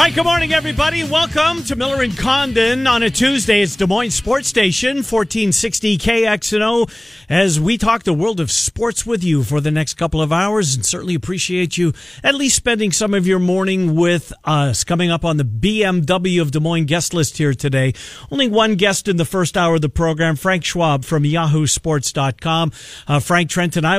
Hi, good morning, everybody. Welcome to Miller and Condon on a Tuesday. It's Des Moines Sports Station, 1460 KXNO, as we talk the world of sports with you for the next couple of hours and certainly appreciate you at least spending some of your morning with us. Coming up on the BMW of Des Moines guest list here today. Only one guest in the first hour of the program, Frank Schwab from yahoosports.com. Uh, Frank Trent and I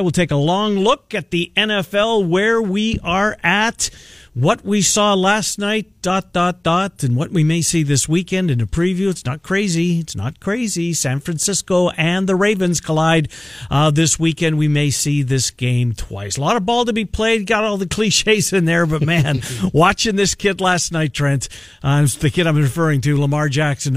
will take a long look at the NFL, where we are at what we saw last night, dot, dot, dot, and what we may see this weekend in a preview. It's not crazy. It's not crazy. San Francisco and the Ravens collide uh, this weekend. We may see this game twice. A lot of ball to be played. Got all the cliches in there, but man, watching this kid last night, Trent, uh, the kid I'm referring to, Lamar Jackson,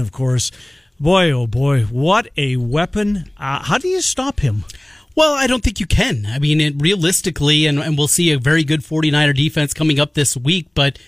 of course. Boy, oh boy, what a weapon. Uh, how do you stop him? Well, I don't think you can. I mean, it, realistically, and, and we'll see a very good 49er defense coming up this week, but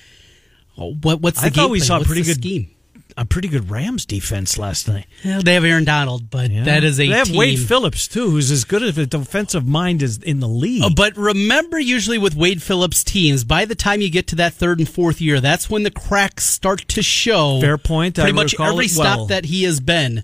oh, what, what's the I game thought we plan? saw a What's pretty good scheme? a pretty good Rams defense last night. They have Aaron Donald, but Yeah. that is a They have team. Wade Phillips too, who's as good of a defensive mind as in the league. Uh, but remember, usually with Wade Phillips teams, by the time you get to that third and fourth year, that's when the cracks start to show. Fair point. I Pretty much every it well. stop that he has been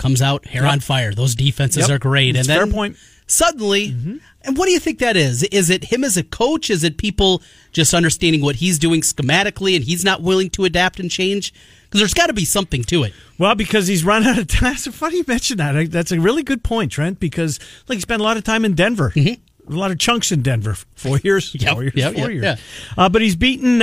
comes out hair on fire. Those defenses Yep. are great, and fair then point. suddenly, and what do you think that is? Is it him as a coach? Is it people just understanding what he's doing schematically, and he's not willing to adapt and change? Because there's got to be something to it. Well, because he's run out of time. It's funny you mention that. That's a really good point, Trent. Because like he spent a lot of time in Denver, a lot of chunks in Denver. Four years, Yep, four years, yep, four yep, years. yeah. Uh, but he's beaten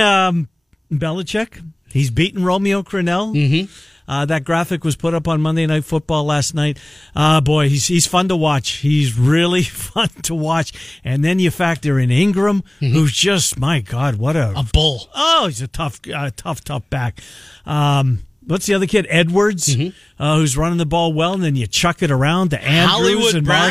um, Belichick. He's beaten Romeo Crennel. Mm-hmm. Uh, that graphic was put up on Monday Night Football last night. Uh, boy, he's he's fun to watch. He's really fun to watch. And then you factor in Ingram, who's just my God, what a A bull. Oh, he's a tough, uh, tough, tough back. Um, what's the other kid? Edwards, uh, who's running the ball well, and then you chuck it around to Andrews Hollywood and Brown?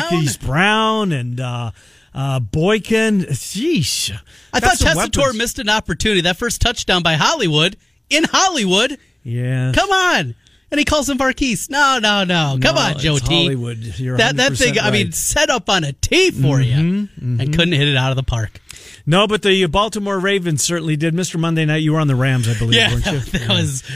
Marquise Brown and uh, uh, Boykin. Sheesh. I thought Tessitore missed an opportunity. That first touchdown by Hollywood in Hollywood. Yeah. Come on. And he calls him Marquise. No, no, no. Come No, on, Joe T. Hollywood. You're that that 100% thing, I mean, set up on a tee for you mm-hmm, and mm-hmm. couldn't hit it out of the park. No, but the Baltimore Ravens certainly did. Mr. Monday Night, you were on the Rams, I believe, Yeah, weren't you? that was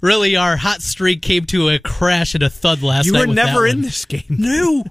really our hot streak came to a crash and a thud last You night. You were never in this game. No.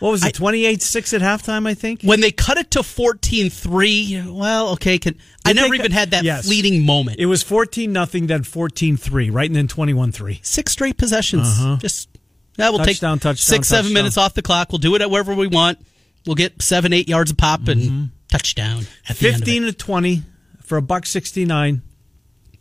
What was it, 28 6 at halftime, I think? When they cut it to 14 3, well, okay. Can, I never even had that Yes. fleeting moment. It was 14 nothing, then 14 3, right? And then 21 3. Six straight possessions. Uh-huh. Just, yeah, we'll Touchdown, take touchdown, six, seven minutes off the clock. We'll do it at wherever we want. We'll get seven, eight yards a pop and mm-hmm. Touchdown at the end of it. 15 to 20 for a buck 69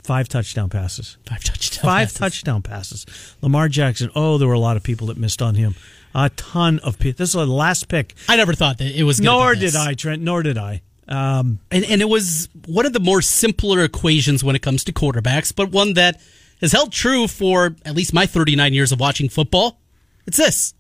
five touchdown passes Five touchdowns. five touchdown passes lamar jackson oh there were a lot of people that missed on him a ton of people this is the last pick I never thought that it was. nor be did i trent nor did i um, and and it was one of the more simpler equations when it comes to quarterbacks, but one that has held true for at least my 39 years of watching football. It's this.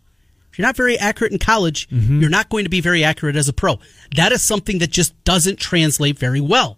If you're not very accurate in college, Mm-hmm. you're not going to be very accurate as a pro. That is something that just doesn't translate very well.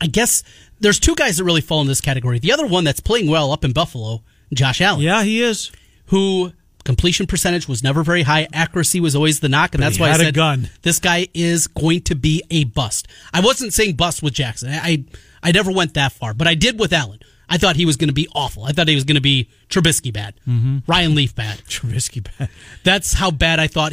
I guess there's two guys that really fall in this category. The other one that's playing well up in Buffalo, Josh Allen, yeah he is who completion percentage was never very high. Accuracy was always the knock, and But that's why I said gun. this guy is going to be a bust. I wasn't saying bust with Jackson. I I, I never went that far, but I did with Allen. I thought he was going to be awful. I thought he was going to be Trubisky bad, Mm-hmm. Ryan Leaf bad. Trubisky bad. That's how bad I thought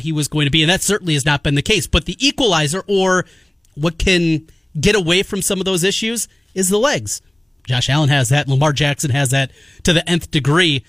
he was going to be, and that certainly has not been the case. But the equalizer, or what can get away from some of those issues, is the legs. Josh Allen has that. Lamar Jackson has that to the nth degree.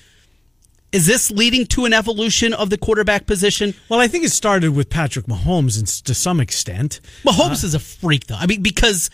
Is this leading to an evolution of the quarterback position? well i think it started with patrick mahomes and to some extent Mahomes is a freak, though. I mean, because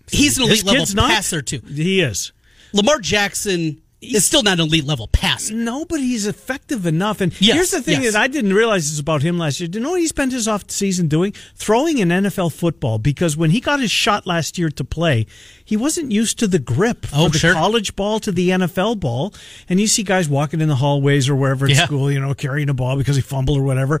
he's an elite level not passer too. he is Lamar Jackson is still not an elite level passer. No, but he's effective enough. And Yes, here's the thing yes. that I didn't realize is about him last year. Do you know what he spent his off season doing? Throwing an NFL football because when he got his shot last year to play, he wasn't used to the grip Oh, from the sure. college ball to the NFL ball. And you see guys walking in the hallways or wherever at Yeah. school, you know, carrying a ball because he fumbled or whatever.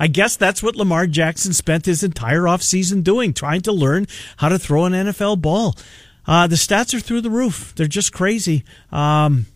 I guess that's what Lamar Jackson spent his entire off season doing, trying to learn how to throw an NFL ball. Uh, the stats are through the roof. They're just crazy. Um,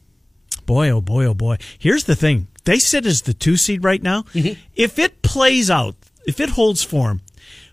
boy, oh boy, oh boy. Here's the thing. They sit as the two seed right now. Mm-hmm. If it plays out, if it holds form,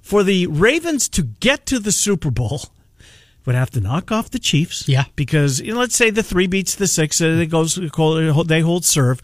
for the Ravens to get to the Super Bowl, would have to knock off the Chiefs. Yeah. Because you know, let's say the three beats the six, uh, it goes, they hold serve.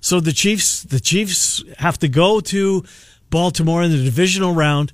So the Chiefs, the Chiefs have to go to Baltimore in the divisional round.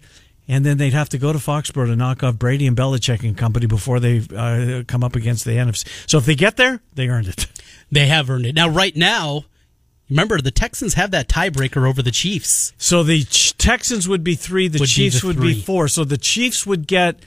And then they'd have to go to Foxborough to knock off Brady and Belichick and company before they uh, come up against the NFC. So if they get there, they earned it. They have earned it. Now, right now, remember the Texans have that tiebreaker over the Chiefs. So the Ch- Texans would be three, the Would be Chiefs the would be four. So the Chiefs would get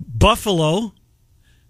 Buffalo,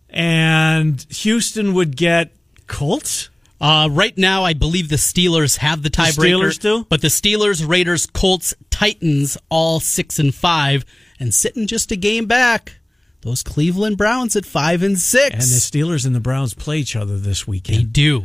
and Houston would get Colts. Uh, right now, I believe the Steelers have the tiebreaker. Steelers do? but the Steelers, Raiders, Colts, Titans, all six and five, and sitting just a game back. Those Cleveland Browns at five and six. And the Steelers and the Browns play each other this weekend. they do.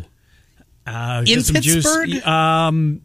Uh, In some juice. Pittsburgh? Um,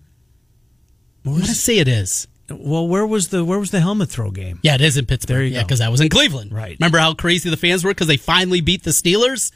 I want to say it is. well, where was the where was the helmet throw game? Yeah, it is in Pittsburgh. There you yeah, because I was in Cleveland. Right. Remember how crazy the fans were because they finally beat the Steelers?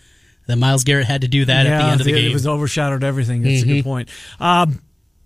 Then Myles Garrett had to do that at the end of the it game. Mm-hmm. was overshadowed everything. That's a good point. Um,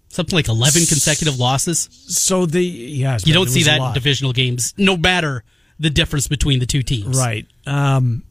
Something like 11 consecutive losses. so the yeah, You don't see that in divisional games, no matter the difference between the two teams. Right. Um,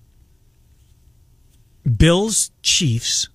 Bills, Chiefs.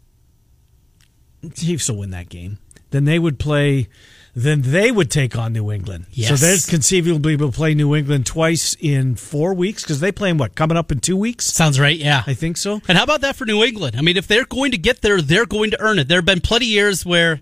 Chiefs will win that game. Then they would play. Then they would take on New England. Yes. So they're conceivably able to play New England twice in four weeks because they play in what coming up in two weeks. Sounds right, yeah. I think so. And how about that for New England? I mean, if they're going to get there, they're going to earn it. There have been plenty of years where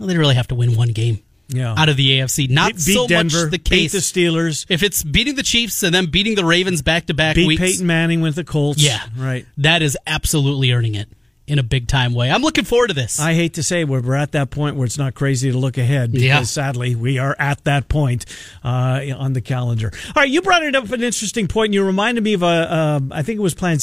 well, they really have to win one game Yeah. out of the AFC. Not beat so Denver. much the case. Beat the Steelers. if it's beating the Chiefs and then beating the Ravens back to back Beat weeks, Peyton Manning with the Colts. yeah, Right. That is absolutely earning it in a big time way. I'm looking forward to this. I hate to say we're, we're at that point where it's not crazy to look ahead because Yeah. sadly we are at that point uh, on the calendar. All right, you brought it up an interesting point. And you reminded me of a, uh, I think it was Planned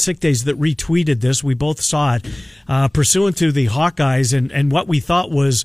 Sick Days that retweeted this. We both saw it uh, pursuant to the Hawkeyes and, and what we thought was.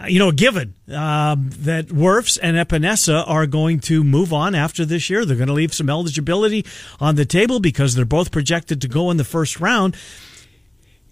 uh, You know, a given um, that Wirfs and Epenesa are going to move on after this year. They're going to leave some eligibility on the table because they're both projected to go in the first round.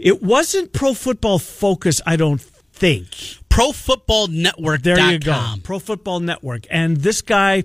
It wasn't Pro Football Focus, I don't think. Pro Football Network. There you go. Pro Football Network. And this guy,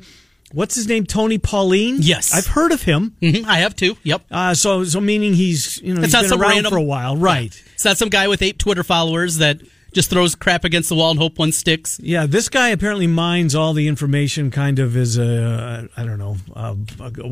what's his name? Tony Pauline? Yes. I've heard of him. hmm I have too. Yep. Uh, so, so meaning he's, you know, It's he's not been some around random- for a while. Right. It's not some guy with eight Twitter followers that just throws crap against the wall and hope one sticks. Yeah, this guy apparently mines all the information, kind of as a, I don't know, a,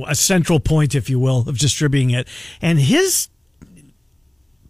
a central point, if you will, of distributing it. And his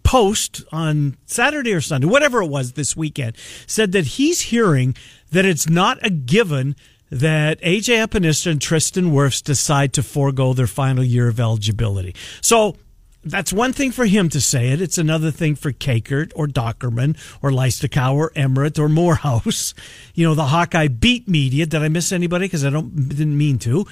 post on Saturday or Sunday, whatever it was this weekend, said that he's hearing that it's not a given that AJ Epenesa and Tristan Wirfs decide to forego their final year of eligibility. So that's one thing for him to say it. It's another thing for Kakert or Dochterman or Leistikow or Emmerich or Morehouse. You know, the Hawkeye beat media. Did I miss anybody? Because I don't didn't mean to.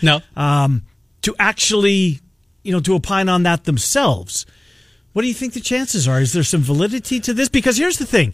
No. Um, to actually, you know, to opine on that themselves. What do you think the chances are? Is there some validity to this? Because here's the thing.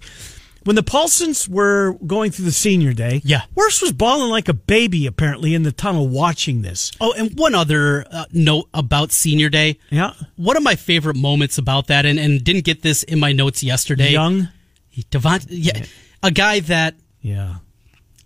When the Paulsons were going through the senior day, Yeah. Worse was bawling like a baby apparently in the tunnel watching this. Oh, and one other uh, note about Senior Day. Yeah. One of my favorite moments about that, and, and didn't get this in my notes yesterday. Young. Devont, yeah, a guy that Yeah.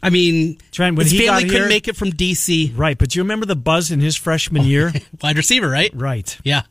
I mean, Trent, his he family couldn't here- make it from DC. Right, but you remember the buzz in his freshman year? Wide receiver, right? right. Yeah,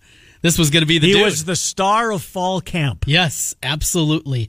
this was going to be the He dude. was the star of fall camp. Yes, absolutely.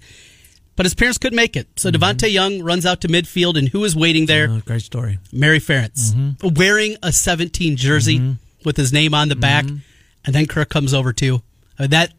But his parents couldn't make it. So Mm-hmm. Devontae Young runs out to midfield, and who is waiting there? Oh, great story. Mary Ferentz, Mm-hmm. wearing a 17 jersey with his name on the back. Mm-hmm. And then Kirk comes over too. Uh, that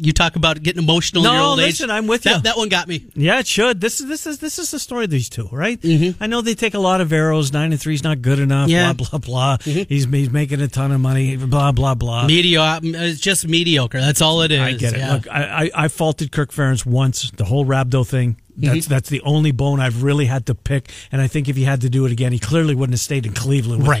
You talk about getting emotional in No, your old listen, age. I'm with that, you. That one got me. Yeah, it should. This is this is this is the story of these two, right? Mm-hmm. I know they take a lot of arrows. Nine and three's not good enough. Yeah. Blah blah blah. He's he's making a ton of money. Blah blah blah. Mediocre. It's just mediocre. That's all it is. I get it. Yeah. Look, I, I I faulted Kirk Ferentz once. The whole rhabdo thing. That's Mm-hmm. that's the only bone I've really had to pick. And I think if he had to do it again, he clearly wouldn't have stayed in Cleveland with Right.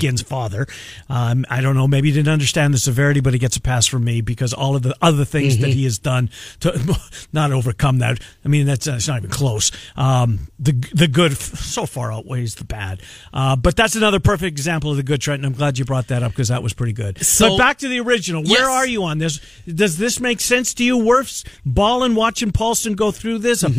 Ginn's father. Um, I don't know. Maybe he didn't understand the severity, but he gets a pass from me because all of the other things Mm-hmm. that he has done to not overcome that. I mean, that's, that's not even close. Um, the the good so far outweighs the bad. Uh, but that's another perfect example of the good, Trent. And I'm glad you brought that up because that was pretty good. So- but back to the original. Where are you on this? Does this make sense to you, Wirfs? Balling, watching Paulson go through this. Mm-hmm.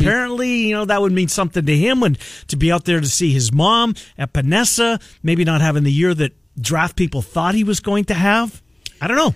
Apparently, you know that would mean something to him, and to be out there to see his mom at Panessa, maybe not having the year that draft people thought he was going to have. I don't know.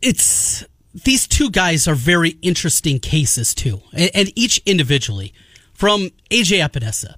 it's these two guys are very interesting cases too, and, and each individually. From AJ Epenesa,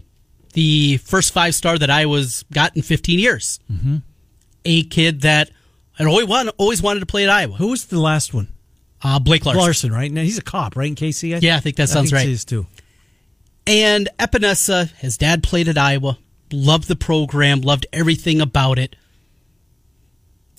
the first five star that I was got in 15 years, mm-hmm. a kid that I always wanted, always wanted to play at Iowa. Who was the last one? Uh, Blake Larson. Larson, right? Now he's a cop, right? In KC, Yeah, I think that sounds think right. he is too. And Epenesa, his dad played at Iowa, loved the program, loved everything about it.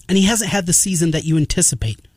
And he hasn't had the season that you anticipate.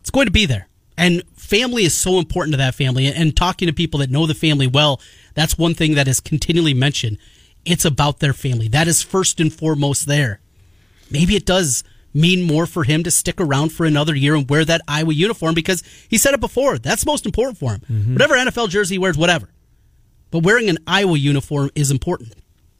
It's going to be there. And family is so important to that family. And talking to people that know the family well, that's one thing that is continually mentioned. It's about their family. That is first and foremost there. Maybe it does mean more for him to stick around for another year and wear that Iowa uniform because he said it before. That's most important for him. Mm-hmm. Whatever NFL jersey he wears, whatever. But wearing an Iowa uniform is important.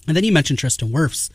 And then you mentioned Tristan Wirfs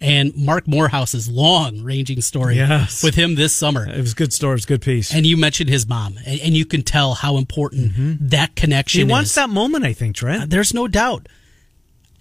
and Mark Morehouse's long ranging story Yes. with him this summer. It was a good story. It was a good piece. And you mentioned his mom, and, and you can tell how important that connection Mm-hmm. he wants is. that moment, I think, Trent. There's no doubt.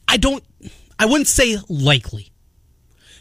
I don't, I wouldn't say likely,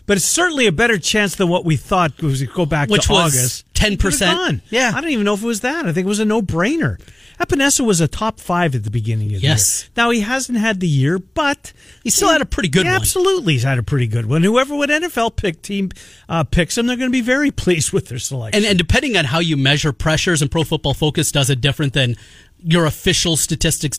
But it's certainly a better chance than what we thought. Was we go back Which to was August, 10%. It was gone. Yeah. I don't even know if it was that. I think it was a no-brainer. Epenesa was a top five at the beginning of the Yes. year. Now he hasn't had the year, but He still had a pretty good one. Absolutely, he's had a pretty good one. Whoever would NFL pick team uh, picks him, they're going to be very pleased with their selection. and, and depending on how you measure pressures, and Pro Football Focus does it different than your official statistics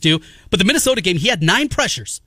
do. But the Minnesota game, he had nine pressures.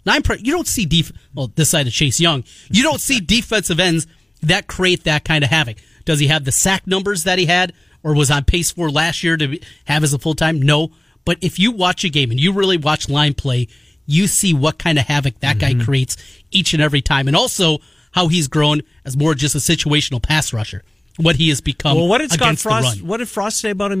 Nine pre- You don't see def- well this side of Chase Young. You don't see defensive ends that create that kind of havoc. Does he have the sack numbers that he had, or was on pace for last year to be- have as a full time? No. But if you watch a game and you really watch line play, you see what kind of havoc that Mm-hmm. guy creates each and every time, and also how he's grown as more just a situational pass rusher. What he has become. well, what did Scott Frost? What did Frost say about him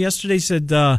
yesterday? He said. Uh,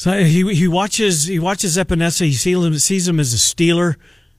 so he he watches he watches Epenesa. He sees him, sees him as a Steeler.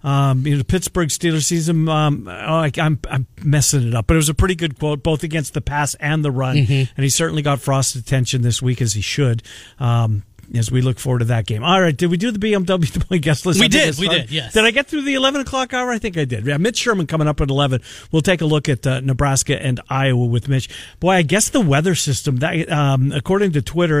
Um, you know, the Pittsburgh Steelers sees him. Um, oh, I, I'm I'm messing it up, but it was a pretty good quote, both against the pass and the run, Mm-hmm. and he certainly got Frost's attention this week as he should. Um, as we look forward to that game. All right, did we do the BMW guest list? We did, we fun. did, yes. Did I get through the eleven o'clock hour? I think I did. Yeah, Mitch Sherman coming up at eleven. We'll take a look at uh, Nebraska and Iowa with Mitch. Boy, I guess the weather system that, um, according to Twitter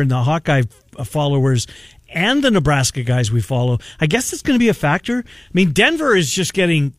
and the Hawkeye followers and the Nebraska guys we follow, I guess it's going to be a factor. I mean, Denver is just getting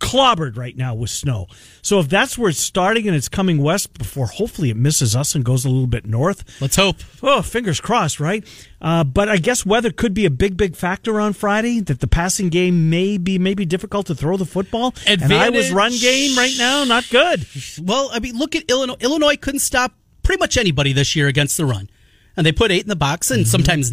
clobbered right now with snow. So if that's where it's starting and it's coming west before hopefully it misses us and goes a little bit north. Let's hope. Oh, fingers crossed, right? Uh, but I guess weather could be a big, big factor on Friday. That the passing game may be maybe difficult to throw the football. And Iowa's Advantage. run game right now not good. Well, I mean, look at Illinois. Illinois couldn't stop pretty much anybody this year against the run, and they put eight in the box and sometimes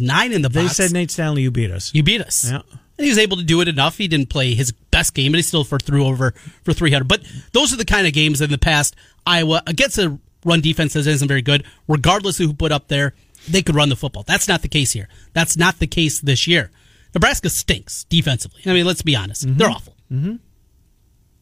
nine in the Mm-hmm. They said Nate Stanley, you beat us. you beat us. Yeah. And he was able to do it enough. He didn't play his best game, but he still for threw over for 300. But those are the kind of games in the past Iowa against a run defense that isn't very good, regardless of who put up there, they could run the football. That's not the case here. That's not the case this year. Nebraska stinks defensively. I mean, let's be honest. Mm-hmm. They're awful. Mm-hmm.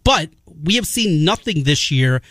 But we have seen nothing this year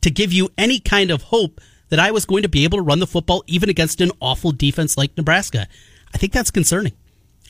to give you any kind of hope that I was going to be able to run the football even against an awful defense like Nebraska. I think that's concerning.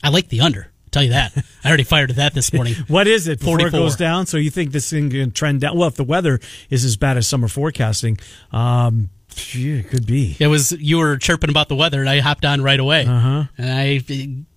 I like the under. Tell you that. I already fired at that this morning. What is it before 44. it goes down? So you think this thing can trend down? Well, if the weather is as bad as summer forecasting, um, gee, it could be. It was you were chirping about the weather, and I hopped on right away, uh-huh. and I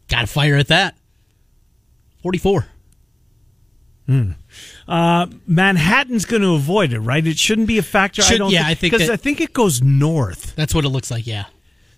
got a fire at that. Forty-four. Uh, Manhattan's going to avoid it, right? It shouldn't be a factor. I don't yeah, I think because I think it goes north. That's what it looks like. Yeah.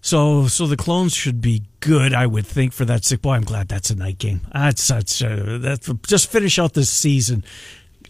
So, so the clones should be good, I would think, for that sick boy. I'm glad that's a night game. That's such uh, that's just finish out this season.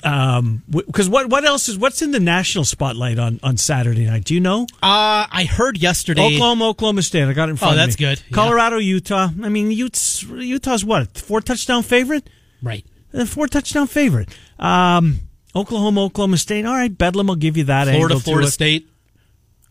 Um, because what what else is what's in the national spotlight on on Saturday night? Do you know? Uh, I heard yesterday. Oklahoma, Oklahoma State. I got it in front Oh, of me. that's good. Yeah. Colorado, Utah. I mean, Utah's, Utah's what four touchdown favorite? Right. A four touchdown favorite. Um, Oklahoma, Oklahoma State. All right, Bedlam will give you that. Florida, angle to Florida. State.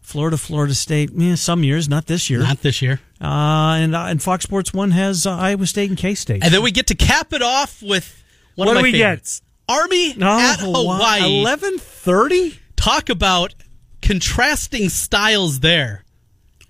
Florida, Florida State. Yeah, some years, not this year. Not this year. Uh, and uh, and Fox Sports One has uh, Iowa State and K State. And then we get to cap it off with one What do we get? favorites. Army at Hawaii. Eleven thirty. Talk about contrasting styles there.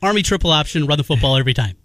Army triple option, run the football every time.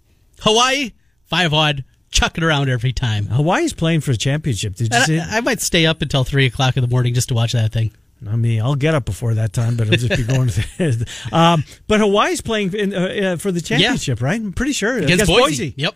Hawaii, five odd, chuck it around every time. Hawaii's playing for a championship. Did you see? it? I might stay up until three o'clock in the morning just to watch that thing. I mean, I'll get up before that time, but I'll just be going. To um, but Hawaii's playing in, uh, uh, for the championship, right? I'm pretty sure Against, Boise. Yep.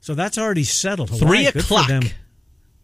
So that's already settled. Hawaii, Three o'clock.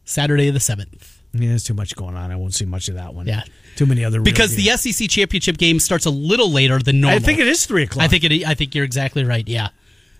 Saturday the seventh. Yeah, there's too much going on. I won't see much of that one. Yeah. too many other Because the. SEC championship game starts a little later than normal. I think it is three o'clock. I think it. I think you're exactly right. Yeah.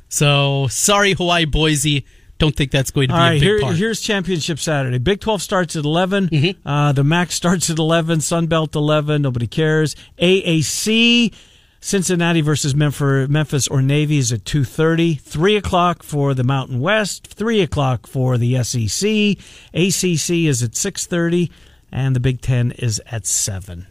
So sorry, Hawaii, Boise. Don't think that's going to be All right, a big here, part. here's championship Saturday. Big 12 starts at 11. Mm-hmm. Uh, the MAC starts at 11. Sun Belt 11. Nobody cares. AAC, Cincinnati versus Memphis, Memphis or Navy is at 2.30. 3 o'clock for the Mountain West. 3 o'clock for the SEC. ACC is at 6.30. And the Big Ten is at 7.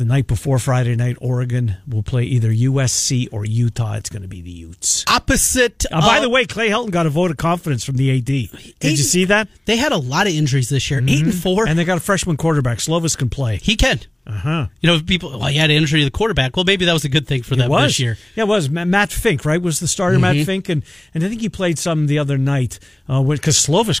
The night before Friday night, Oregon will play either USC or Utah. It's going to be the Utes. Opposite. Uh, by of- the way, Clay Helton got a vote of confidence from the AD. Did you see that? they had a lot of injuries this year. Eight and four. And they got a freshman quarterback. Slovis can play. he can. Uh huh. You know, people. Well, he had an injury to the quarterback. Well, maybe that was a good thing for them this year. Yeah, it was Matt Fink, right? Was the starter Mm-hmm. Matt Fink, and and I think he played some the other night because Slovis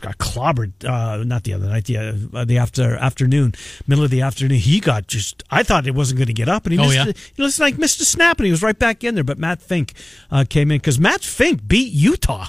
got clobbered. Uh, not the other night, the uh, the after afternoon, middle of the afternoon. He got just. I thought it wasn't going to get up, and he Oh, missed. yeah? it. He was like missed a snap, and he was right back in there. But Matt Fink uh, came in because Matt Fink beat Utah.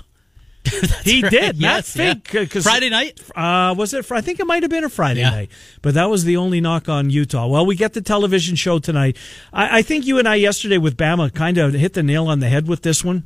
he right. did. Matt Yes, yeah. Fink. uh, 'cause- Friday night. Uh, was it? I think it might have been a Friday Yeah. night, but that was the only knock on Utah. Well, we get the television show tonight. I, I think you and I yesterday with Bama kind of hit the nail on the head with this one.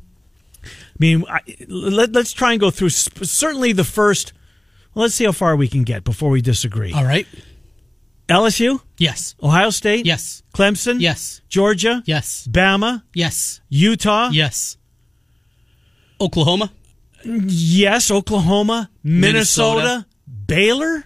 I mean, I, let, us try and go through sp- certainly the first. Well, let's see how far we can get before we disagree. All right. LSU, Yes. Ohio State, Yes. Clemson, Yes. Georgia, Yes. Bama, Yes. Utah, Yes. Oklahoma. Yes, Oklahoma, Minnesota, Minnesota. Baylor,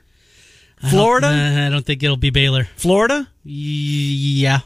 Florida, I don't, uh, I don't think it'll be Baylor. Florida, Yeah.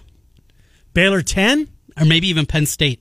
Baylor ten Or maybe even Penn State.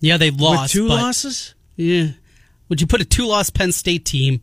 Yeah, they lost. with two but- losses. Yeah. Would you put a two-loss Penn State team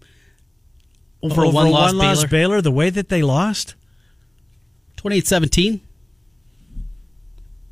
over, over one-loss one loss Baylor? Baylor, the way that they lost. 28-17.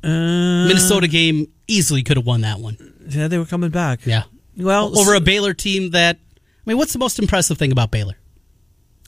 Uh, Minnesota game easily could have won that one. Yeah, they were coming back. Yeah. Well, Over a Baylor team that I mean, what's the most impressive thing about Baylor?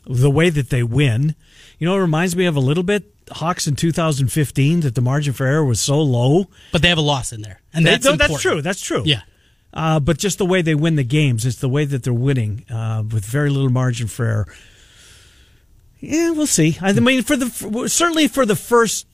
the way that they win. You know, it reminds me of a little bit Hawks in 2015 that the margin for error was so low. But they have a loss in there. And that's no, that's true. That's true. Yeah. Uh, but just the way they win the games, it's the way that they're winning uh, with very little margin for error. Yeah, we'll see. I mean, for the for, certainly for the first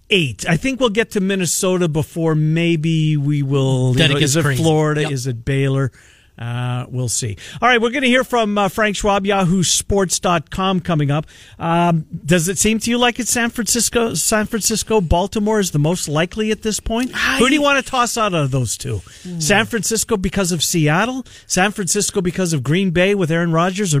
eight, I think we'll get to Minnesota before maybe we will. You know, is it crazy. Florida? Yep. Is it Baylor? Uh, we'll see. All right, we're going to hear from uh, Frank Schwab, YahooSports.com coming up. Um, does it seem to you like it's San Francisco? San Francisco, Baltimore is the most likely at this point. Who do you want to toss out of those two? San Francisco because of Seattle, San Francisco because of Green Bay with Aaron Rodgers, or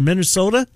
Minnesota?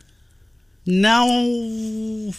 No.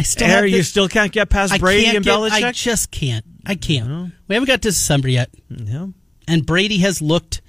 I still have you still can't get past I Brady and get- Belichick. I just can't. I can't. We haven't got to December yet. yeah. And Brady has looked.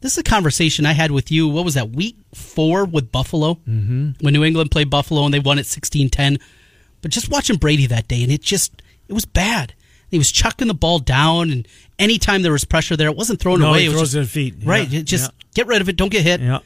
This is a conversation I had with you. What was that, week four with Buffalo? Mm-hmm. When New England played Buffalo and they won at 16 10. But just watching Brady that day, and it just, it was bad. He was chucking the ball down, and anytime there was pressure there, it wasn't thrown No, away. he it was throws it at feet. Yeah, Right. it just yeah. get rid of it. Don't get hit. Yeah.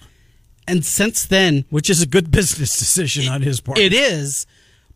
And since then, Which is a good business decision on his part. It is,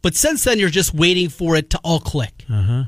but since then you're just waiting for it to all click. Uh huh.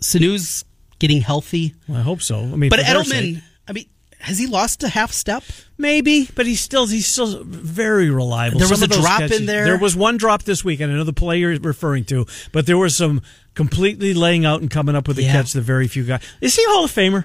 Sanu's getting healthy, Well, I hope so. I mean, but Edelman. I mean, has he lost a half step? Maybe, but he's still he's still very reliable. There was Some a drop catches- in there? There was one drop this week, and I know the player you're referring to, but there was some completely laying out and coming up with a Yeah. catch that very few guys. Is he a Hall of Famer?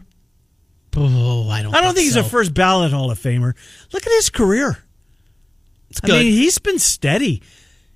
Oh, I don't. I don't think he's so. a first ballot Hall of Famer. Look at his career. It's I mean, he's been steady.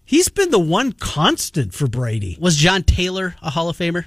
He's been the one constant for Brady. was John Taylor a Hall of Famer?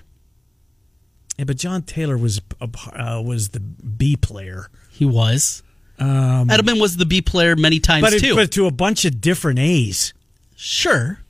Yeah, but John Taylor was uh, was the B player, He was. Edelman was the B player many times but it, too. but to a bunch of different A's. sure,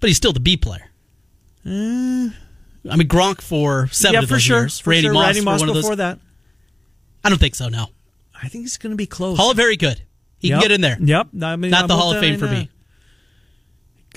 but he's still the B player. I mean Gronk for seven yeah, of for those sure. years. For Randy sure. Moss Randy for Moss one of before those. that. I don't think so. No, I think he's going to be close. Hall of very good. He Yep. can get in there. Yep. I mean, Not I'm the Hall of Fame for me.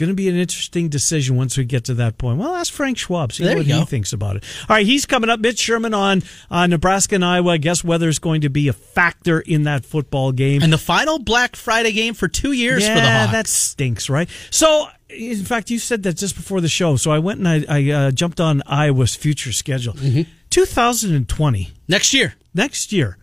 Going to be an interesting decision once we get to that point. Well, ask Frank Schwab. See There what he go. thinks about it. All right, he's coming up. Mitch Sherman on uh, Nebraska and Iowa. I guess weather's going to be a factor in that football game. And the final Black Friday game for two years yeah, for the Hawks. that stinks, right? So, in fact, you said that just before the show. So I went and I, I uh, jumped on Iowa's future schedule. Mm-hmm. 2020 next year. next year.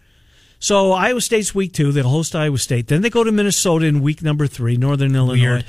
So Iowa State's week two. They'll host Iowa State. Then they go to Minnesota in week number three, Northern Illinois. Weird.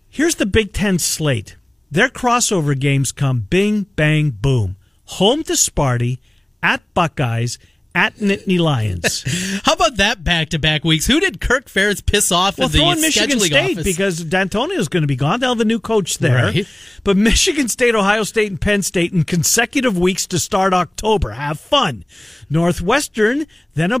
Here's the Big Ten slate. Their crossover games come bing, bang, boom. Home to Sparty, at Buckeyes, at Nittany Lions. How about that back to back weeks? Who did Kirk Ferentz piss off well, in the throw in Michigan State office? because D'Antonio's going to be gone. They'll have a new coach there. Right. But Michigan State, Ohio State, and Penn State in consecutive weeks to start October. Have fun. Northwestern, then a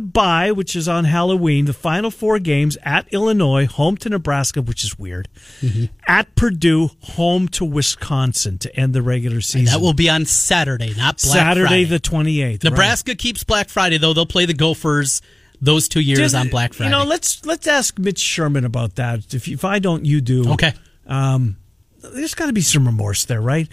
bye, which is on Halloween. The final four games at Illinois, home to Nebraska, which is weird. Mm-hmm. At Purdue, home to Wisconsin to end the regular season. that will be on Saturday, not Black Saturday Friday. the 28th. Nebraska keeps Black Friday though. They'll play the Gophers those two years Just, on Black Friday. You know, let's let's ask Mitch Sherman about that. If, if I don't, you do. okay. Um, there's got to be some remorse there, right?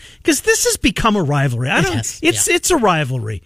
Because this has become a rivalry. I don't. has, it's yeah. it's a rivalry.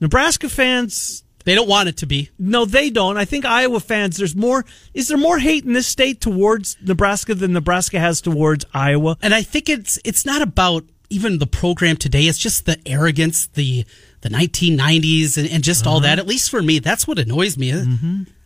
Nebraska fans, They don't want it to be. no, they don't. I think Iowa fans. There's more. Is there more hate in this state towards Nebraska than Nebraska has towards Iowa? And I think it's it's not about even the program today. It's just the arrogance, the the 1990s, and, and just Uh-huh. all that. At least for me, that's what annoys me.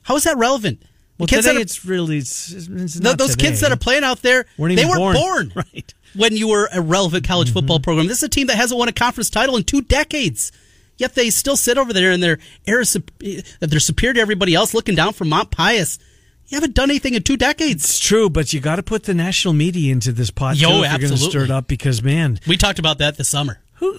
How is that relevant? Mm-hmm. Well, kids today that are- it's really it's, it's those kids that are playing out there, Weren't they weren't born. born, Right. Mm-hmm. when you were a relevant college football program. This is a team that hasn't won a conference title in two decades. Yet they still sit over there in their sup- that they're superior to everybody else, looking down from Mount Pius. You haven't done anything in two decades. It's true, but you got to put the national media into this pot Yo, too if you're going to stir it up. Because man, We talked about that this summer. Who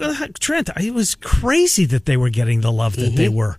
uh, Trent? It was crazy that they were getting the love that Mm-hmm. they were.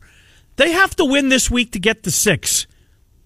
They have to win this week to get the six.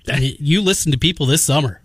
You listen to people this summer.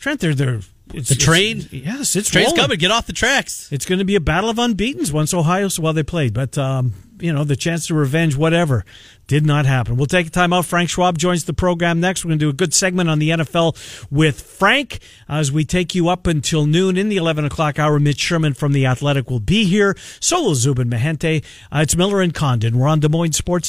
Trent, they're they're it's, The train? it's- yes, it's Train's rolling. coming. Get off the tracks. It's going to be a battle of unbeaten's once Ohio. So well, they played, but um, you know the chance to revenge, whatever, did not happen. We'll take a time out. Frank Schwab joins the program next. We're going to do a good segment on the NFL with Frank as we take you up until noon in the eleven o'clock hour. Mitch Sherman from the Athletic will be here. So will Zubin Mahente. Uh, it's Miller and Condon. We're on Des Moines Sports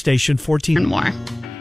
Station fourteen. and more.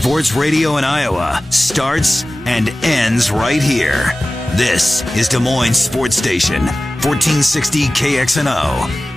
Sports radio in Iowa starts and ends right here. This is Des Moines Sports Station, 1460 KXNO.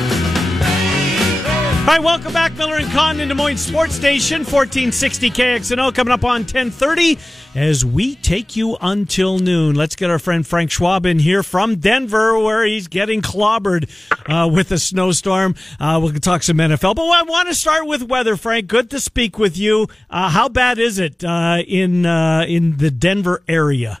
All right, welcome back, Miller and Condon, Des Moines Sports Station, 1460 KXNO, coming up on 1030 as we take you until noon. Let's get our friend Frank Schwab in here from Denver, where he's getting clobbered uh, with a snowstorm. Uh, we'll talk some NFL, but I want to start with weather, Frank. Good to speak with you. Uh, how bad is it uh, in uh, in the Denver area?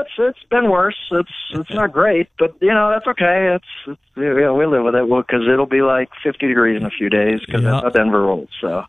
It's it's been worse. It's it's not great, but you know that's okay. It's, it's yeah, we live with it because it'll be like 50 degrees in a few days because Yeah. that's how Denver rolls. So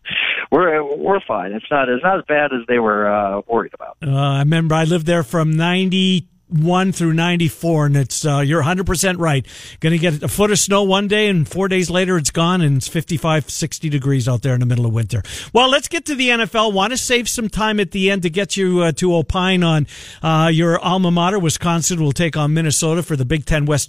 we're we're fine. It's not it's not as bad as they were uh, worried about. Uh, I remember I lived there from 90, one through 94 and it's uh, you're 100% right. Gonna get a foot of snow one day and four days later it's gone and it's 55 60 degrees out there in the middle of winter. Well let's get to the nfl want to save some time at the end to get you uh, to opine on uh, your alma mater wisconsin will take on minnesota for the big ten west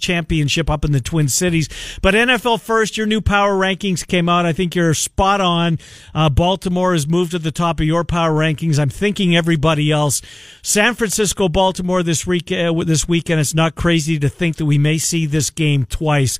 championship up in the twin cities. But nfl first your new power rankings came out. I think you're spot on. Uh, baltimore has moved to the top of your power rankings. I'm thinking everybody else. San francisco baltimore this week uh, this weekend. It's not crazy to think that we may see this game twice.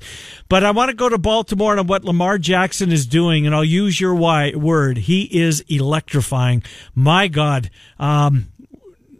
But I want to go to Baltimore and what Lamar Jackson is doing, and I'll use your word. He is electrifying. My God. Um,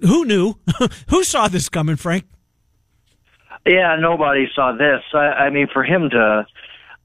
who knew? who saw this coming, Frank? Yeah, nobody saw this. I, I mean, for him to,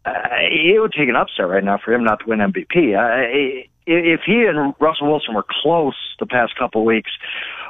uh, it would take an upset right now for him not to win MVP. I, if he and Russell Wilson were close the past couple weeks,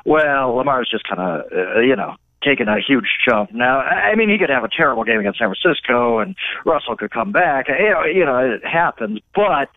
well, Lamar's just kind of, uh, you know, taking a huge jump. Now, I mean, he could have a terrible game against San Francisco, and Russell could come back. You know, you know, it happens. But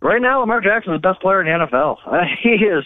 right now, Lamar Jackson is the best player in the NFL. Uh, he is.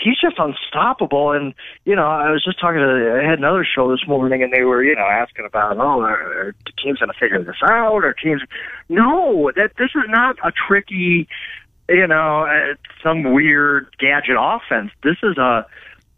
He's just unstoppable, and you know, I was just talking to. I had another show this morning, and they were, you know, asking about, oh, are, are teams going to figure this out? Or teams? No, that this is not a tricky, you know, uh, some weird gadget offense. This is a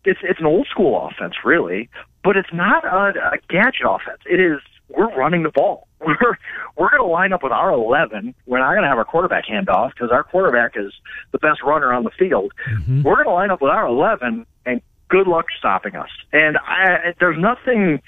it's it's an old school offense, really, but it's not a, a gadget offense. It is we're running the ball. We're we're going to line up with our 11. We're not going to have our quarterback hand off because our quarterback is the best runner on the field. Mm-hmm. We're going to line up with our 11, and good luck stopping us. And I, there's nothing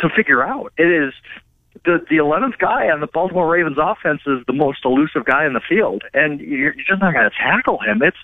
to figure out. It is the the 11th guy on the Baltimore Ravens offense is the most elusive guy in the field, and you're, you're just not going to tackle him. It's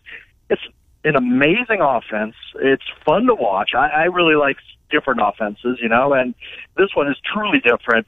it's an amazing offense. It's fun to watch. I, I really like different offenses, you know, and this one is truly different.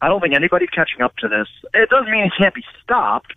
I don't think anybody's catching up to this. It doesn't mean it can't be stopped,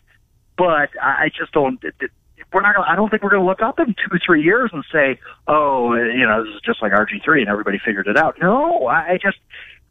but I, I just don't. It, it, we're not. Gonna, I don't think we're going to look up in two, three years and say, "Oh, you know, this is just like RG three and everybody figured it out." No, I, just.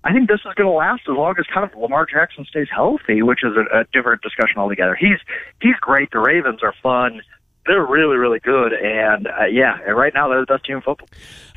I think this is going to last as long as kind of Lamar Jackson stays healthy, which is a, a different discussion altogether. He's he's great. The Ravens are fun they're really, really good. And uh, yeah, right now they're the best team in football.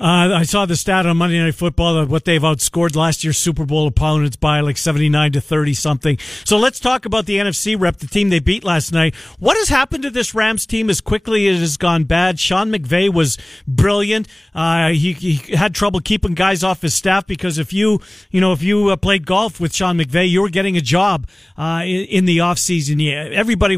Uh, I saw the stat on Monday Night Football of what they've outscored last year's Super Bowl opponents by like 79 to 30 something. So let's talk about the NFC rep, the team they beat last night. What has happened to this Rams team as quickly as it has gone bad? Sean McVay was brilliant. Uh, he, he, had trouble keeping guys off his staff because if you, you know, if you uh, played golf with Sean McVay, you were getting a job uh, in, in the offseason. Yeah, everybody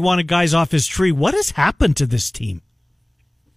wanted guys off his tree. What has happened to this team?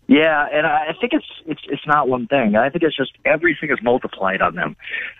Yeah, and I think it's it's it's not one thing. I think it's just everything is multiplied on them.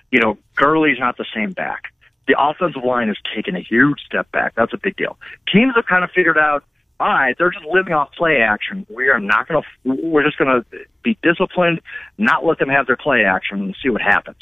You know, Gurley's not the same back. The offensive line has taken a huge step back. That's a big deal. Teams have kind of figured out, all right, they're just living off play action. We are not going to. We're just going to be disciplined, not let them have their play action, and see what happens.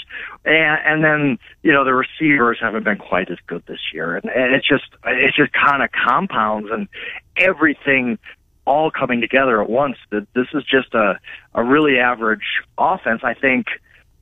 And, and then you know the receivers haven't been quite as good this year, and, and it's just it just kind of compounds and everything all coming together at once. That this is just a a really average offense. I think.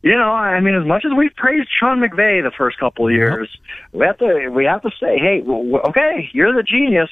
You know, I mean, as much as we've praised Sean McVay the first couple of years, we have to we have to say, hey, okay, you're the genius.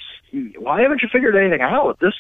Why haven't you figured anything out? This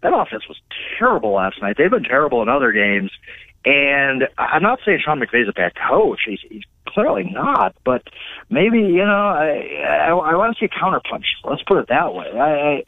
that offense was terrible last night. They've been terrible in other games, and I'm not saying Sean McVay's a bad coach. He's, he's clearly not, but maybe you know, I I, I want to see a counterpunch. Let's put it that way. I,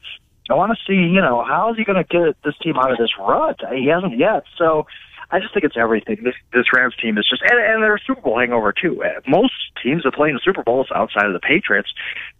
I want to see, you know, how is he going to get this team out of this rut? He hasn't yet. So I just think it's everything. This this Rams team is just, and, and they're a Super Bowl hangover too. Uh, most teams that play in the Super Bowls outside of the Patriots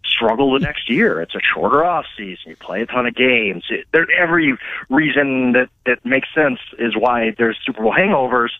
struggle the next year. It's a shorter off season. You play a ton of games. It, there, every reason that that makes sense is why there's Super Bowl hangovers.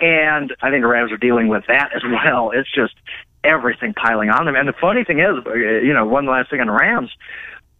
And I think the Rams are dealing with that as well. It's just everything piling on them. And the funny thing is, uh, you know, one last thing on the Rams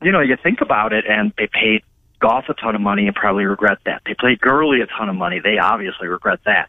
you know, you think about it, and they paid Goff a ton of money and probably regret that. They paid Gurley a ton of money. They obviously regret that.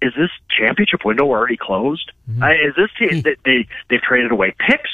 Is this championship window already closed? Mm-hmm. Uh, is this team, they, they they've traded away picks?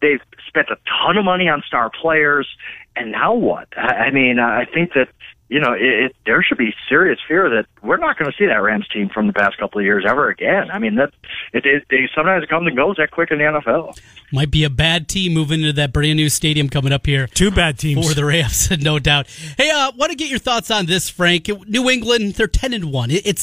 They've spent a ton of money on star players, and now what? I, I mean, I think that you know, it, it, there should be serious fear that we're not going to see that Rams team from the past couple of years ever again. I mean, that it, it, it sometimes comes and goes that quick in the NFL. Might be a bad team moving into that brand new stadium coming up here. Two bad teams for the Rams, no doubt. Hey, uh, want to get your thoughts on this, Frank? New England, they're ten and one. It, it's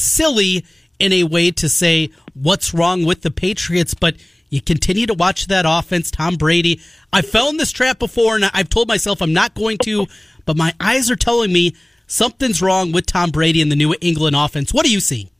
silly in a way to say what's wrong with the Patriots, but you continue to watch that offense, Tom Brady. I fell in this trap before, and I've told myself I'm not going to, but my eyes are telling me something's wrong with Tom Brady and the New England offense. What do you see?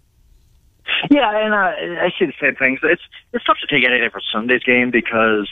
Yeah, and uh, I see the same things. It's it's tough to take anything from Sunday's game because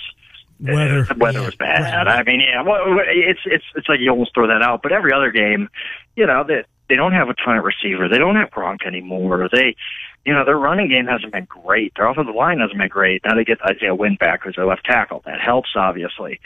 weather the weather yeah, was bad. right. I mean, yeah, well, it's it's it's like you almost throw that out. But every other game, you know, that they, they don't have a ton of receiver. They don't have Gronk anymore. They, you know, their running game hasn't been great. Their offensive line hasn't been great. Now they get Isaiah Wynn back as their left tackle. That helps obviously.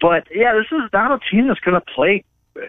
But yeah, this is not a team that's going to play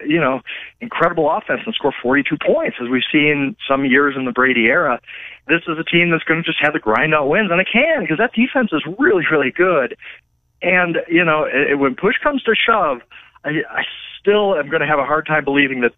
you know, incredible offense and score 42 points as we've seen some years in the Brady era. This is a team that's going to just have to grind out wins, and it can because that defense is really, really good. And you know, it, when push comes to shove, I, I still am going to have a hard time believing that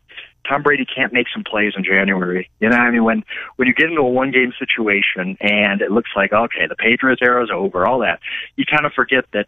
Tom Brady can't make some plays in January. You know, I mean, when when you get into a one game situation and it looks like okay, the Patriots era is over, all that, you kind of forget that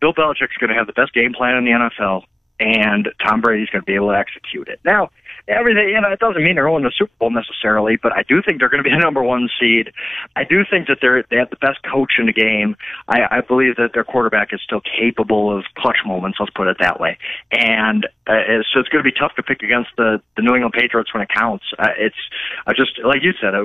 Bill Belichick's going to have the best game plan in the NFL and Tom Brady's going to be able to execute it. Now, everything, you know, it doesn't mean they're going to the Super Bowl necessarily, but I do think they're going to be the number one seed. I do think that they're they have the best coach in the game. I, I believe that their quarterback is still capable of clutch moments. Let's put it that way. And uh, so it's going to be tough to pick against the the New England Patriots when it counts. Uh, it's I just like you said, uh,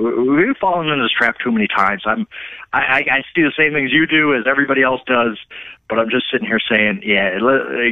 we've fallen into this trap too many times. I'm I, I see the same things you do as everybody else does. But I'm just sitting here saying, yeah,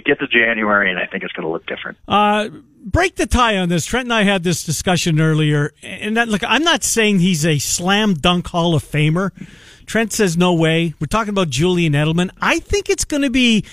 get to January, and I think it's going to look different. Uh, break the tie on this. Trent and I had this discussion earlier, and that, look, I'm not saying he's a slam dunk Hall of Famer. Trent says no way. We're talking about Julian Edelman. I think it's going to be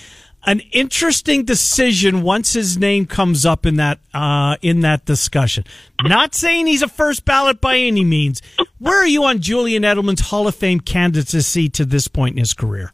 an interesting decision once his name comes up in that uh, in that discussion. Not saying he's a first ballot by any means. Where are you on Julian Edelman's Hall of Fame candidacy to this point in his career?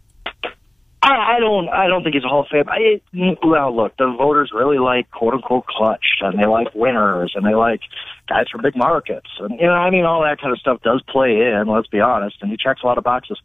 I, I don't. I don't think he's a Hall of Fame. I, well, look, the voters really like "quote unquote" clutch, and they like winners, and they like guys from big markets, and you know, I mean, all that kind of stuff does play in. Let's be honest, and he checks a lot of boxes.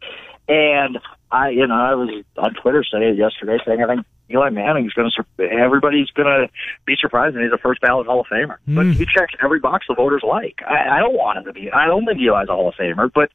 And I, you know, I was on Twitter saying yesterday saying I think Eli Manning's going to. Everybody's going to be surprised, and he's a first ballot Hall of Famer. Mm. But he checks every box the voters like. I, I don't want him to be. I don't think Eli's a Hall of Famer, but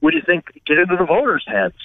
would you think? Get into the voters' heads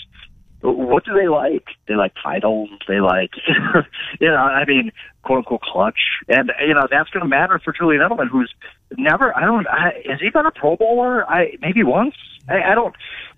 what do they like? They like titles. They like, you know, I mean, quote unquote clutch. And, you know, that's going to matter for Julian Edelman, who's never, I don't, I, has he been a Pro Bowler? I, maybe once? I, I don't,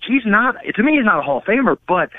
he's not, to me, he's not a Hall of Famer, but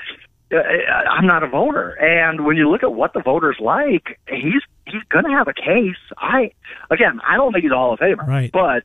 uh, I'm not a voter. And when you look at what the voters like, he's, he's going to have a case. I, again, I don't think he's a Hall of Famer, right. but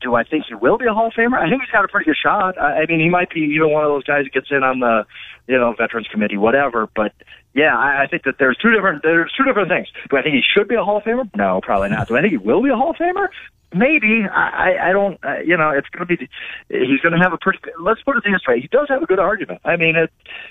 do I think he will be a Hall of Famer? I think he's got a pretty good shot. I, I mean, he might be even one of those guys who gets in on the, you know, Veterans Committee, whatever. But yeah, I, I think that there's two different there's two different things. Do I think he should be a Hall of Famer? No, probably not. Do I think he will be a Hall of Famer? Maybe. I, I don't. Uh, you know, it's going to be. He's going to have a pretty. Let's put it this way. He does have a good argument. I mean, it,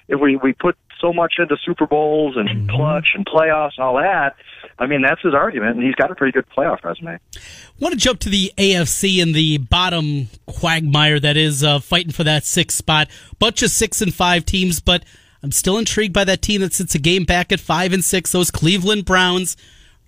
if we we put so much into Super Bowls and mm-hmm. clutch and playoffs and all that, I mean, that's his argument, and he's got a pretty good playoff resume. I want to jump to the AFC and the bottom quagmire that is uh, fighting for that sixth spot. Bunch of six and five teams, but I'm still intrigued by that team that sits a game back at five and six. Those Cleveland Browns.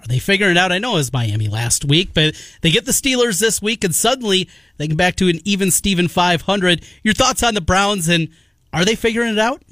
Are they figuring it out? I know it was Miami last week, but they get the Steelers this week, and suddenly they get back to an even Steven 500. Your thoughts on the Browns, and are they figuring it out?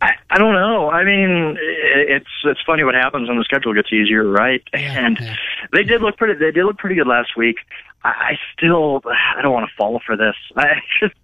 I, I don't know. I mean, it's it's funny what happens when the schedule gets easier, right? And yeah. they did look pretty. They did look pretty good last week. I, I still, I don't want to fall for this. I just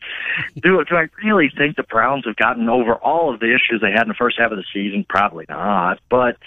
do. Do I really think the Browns have gotten over all of the issues they had in the first half of the season? Probably not. But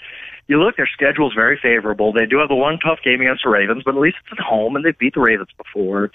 you look, their schedule is very favorable. They do have the one tough game against the Ravens, but at least it's at home, and they've beat the Ravens before.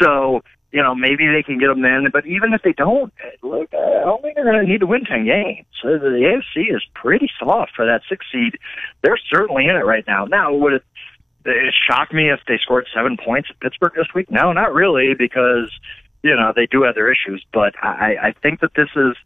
So you know, maybe they can get them then. But even if they don't, look, I don't think they're going to need to win 10 games. The AFC is pretty soft for that six seed. They're certainly in it right now. Now, would it, it shock me if they scored seven points at Pittsburgh this week? No, not really, because, you know, they do have their issues. But I, I think that this is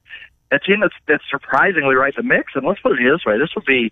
a team that's, that's surprisingly right in the mix. And let's put it this way this would be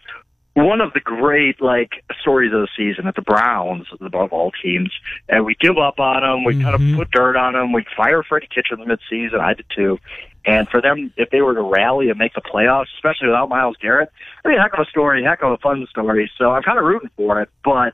one of the great like stories of the season at the Browns above all teams, and we give up on them. We mm-hmm. kind of mm-hmm. put dirt on them. We fire Freddie Kitchens midseason. I did too. And for them, if they were to rally and make the playoffs, especially without Myles Garrett, I mean, heck of a story, heck of a fun story. So I'm kind of rooting for it, but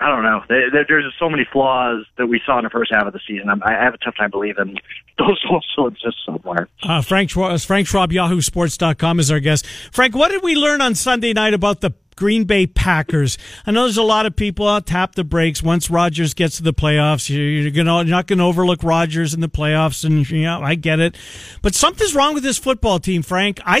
I don't know. There, there's so many flaws that we saw in the first half of the season. I'm, I have a tough time believing those also exist somewhere. Uh, Frank Schwab, Frank Schwab, YahooSports.com is our guest. Frank, what did we learn on Sunday night about the Green Bay Packers. I know there's a lot of people uh, tap the brakes once Rodgers gets to the playoffs. You're, gonna you're not gonna overlook Rodgers in the playoffs, and you know I get it, but something's wrong with this football team, Frank. I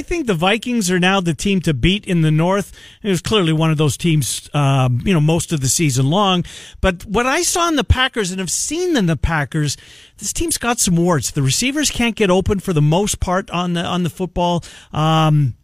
think the Vikings are now the team to beat in the North. It was clearly one of those teams, um, you know, most of the season long. But what I saw in the Packers and have seen in the Packers, this team's got some warts. The receivers can't get open for the most part on the on the football. Um,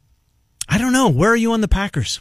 I don't know. Where are you on the Packers?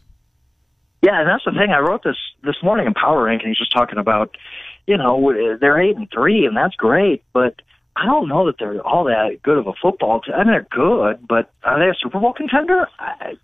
Yeah, and that's the thing. I wrote this this morning in Power Rankings, just talking about, you know, they're eight and three, and that's great, but I don't know that they're all that good of a football team. I mean, they're good, but are they a Super Bowl contender? I,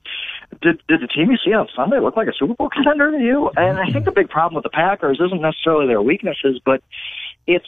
did did the team you see on Sunday look like a Super Bowl contender to you? And I think the big problem with the Packers isn't necessarily their weaknesses, but it's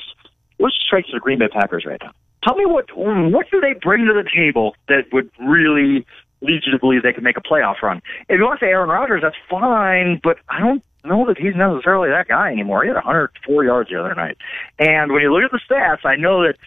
what's straight to the Green Bay Packers right now. Tell me what what do they bring to the table that would really leads you to believe they can make a playoff run. If you want to say Aaron Rodgers, that's fine, but I don't know that he's necessarily that guy anymore. He had 104 yards the other night. And when you look at the stats, I know that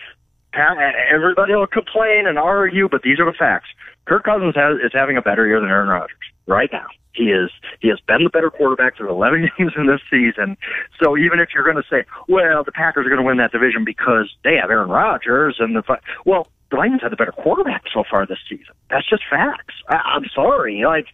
everybody will complain and argue, but these are the facts. Kirk Cousins has, is having a better year than Aaron Rodgers right now. He is he has been the better quarterback through 11 games in this season. So even if you're going to say, well, the Packers are going to win that division because they have Aaron Rodgers and the well, Vikings had the better quarterback so far this season. That's just facts. I, I'm sorry. Like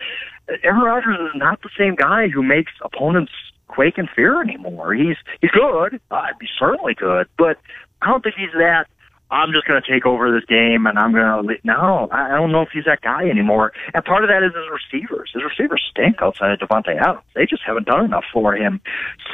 Aaron Rodgers is not the same guy who makes opponents quake in fear anymore. He's he's good. Uh, he's certainly good, but I don't think he's that. I'm just going to take over this game and I'm going to. No, I don't know if he's that guy anymore. And part of that is his receivers. His receivers stink outside of Davante Adams. They just haven't done enough for him.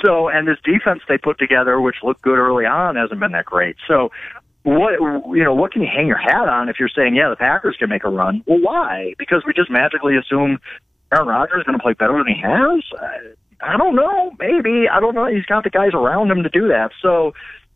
So, and this defense they put together, which looked good early on, hasn't been that great. So, what you know what can you hang your hat on if you're saying yeah the Packers can make a run? Well, why? Because we just magically assume Aaron Rodgers is going to play better than he has. I, I don't know. Maybe I don't know. He's got the guys around him to do that. So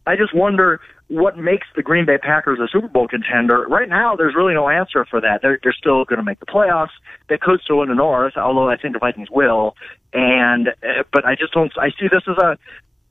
I just wonder what makes the Green Bay Packers a Super Bowl contender. Right now, there's really no answer for that. They're, they're still going to make the playoffs. They could still win the North, although I think the Vikings will. And uh, but I just don't. I see this as a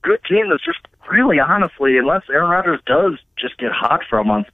good team that's just really honestly, unless Aaron Rodgers does just get hot for a month,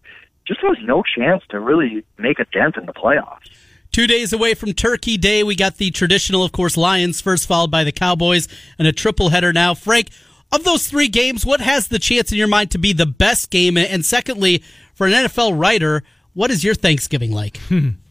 just has no chance to really make a dent in the playoffs. Two days away from Turkey Day, we got the traditional, of course, Lions first, followed by the Cowboys, and a triple header now. Frank, of those three games, what has the chance in your mind to be the best game? And secondly, for an NFL writer, what is your Thanksgiving like?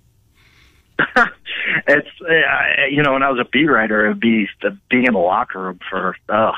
it's uh, you know when I was a beat writer, it'd be the being in the locker room for uh,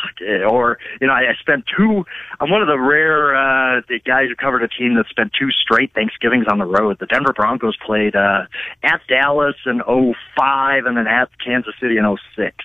or you know I, I spent two. I'm one of the rare uh, the guys who covered a team that spent two straight Thanksgivings on the road. The Denver Broncos played uh, at Dallas in '05 and then at Kansas City in '06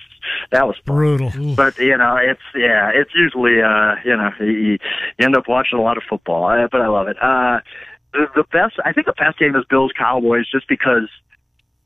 that was fun. brutal. But you know, it's yeah, it's usually uh, you know you, you end up watching a lot of football, uh, but I love it. Uh, the, the best, I think, the best game is Bills Cowboys, just because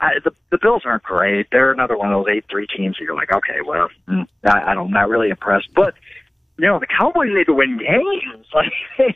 I, the the Bills aren't great. They're another one of those eight three teams that you're like, okay, well, mm, I, I don't, not really impressed. But you know, the Cowboys need to win games. Like they,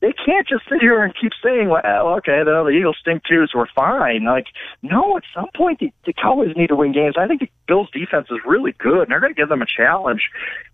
they can't just sit here and keep saying, well, okay, the, the Eagles stink too, so we're fine. Like, no, at some point the, the Cowboys need to win games. I think the Bills defense is really good, and they're going to give them a challenge.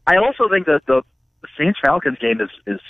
I also think that the, the Saints Falcons game is is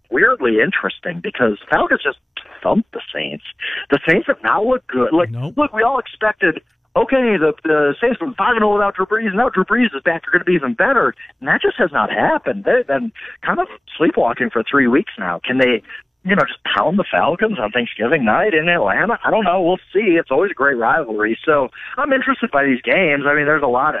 weirdly interesting because Falcons just thumped the Saints. The Saints have not looked good. Like, nope. look, we all expected. Okay, the the Saints went five and zero oh without Drew Brees. Now Drew Brees is back. They're going to be even better, and that just has not happened. They've been kind of sleepwalking for three weeks now. Can they, you know, just pound the Falcons on Thanksgiving night in Atlanta? I don't know. We'll see. It's always a great rivalry. So I'm interested by these games. I mean, there's a lot of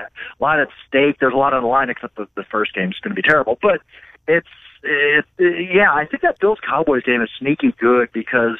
a lot at stake. There's a lot on the line, except the, the first game's going to be terrible. But it's it, yeah, I think that Bills Cowboys game is sneaky good because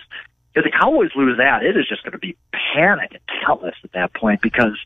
if the Cowboys lose that, it is just going to be panic and countless at that point because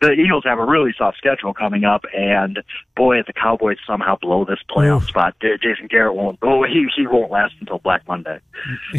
the Eagles have a really soft schedule coming up, and boy, if the Cowboys somehow blow this playoff Oof. spot, Jason Garrett won't. Oh, he he won't last until Black Monday.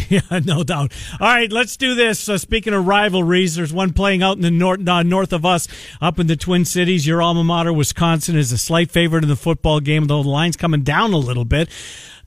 Yeah, no doubt. All right, let's do this. Uh, speaking of rivalries, there's one playing out in the north uh, north of us, up in the Twin Cities. Your alma mater, Wisconsin, is a slight favorite in the football game, though the line's coming down a little bit.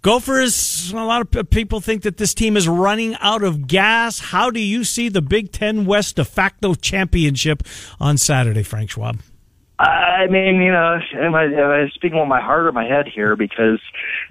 Gophers, a lot of people think that this team is running out of gas. How do you see the Big Ten West de facto championship on Saturday, Frank Schwab? I mean, you know, am I, am I speaking with my heart or my head here? Because,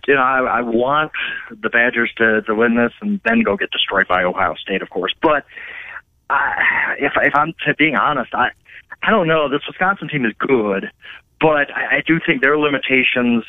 you know, I, I want the Badgers to, to win this and then go get destroyed by Ohio State, of course. But I, if, if I'm being honest, I, I don't know. This Wisconsin team is good, but I, I do think their limitations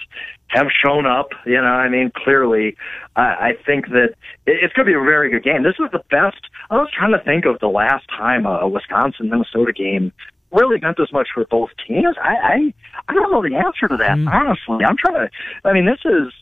have shown up. You know, I mean, clearly, I, I think that it, it's going to be a very good game. This is the best. I was trying to think of the last time a, a Wisconsin Minnesota game really meant as much for both teams. I, I I don't know the answer to that. Mm. Honestly, I'm trying to. I mean, this is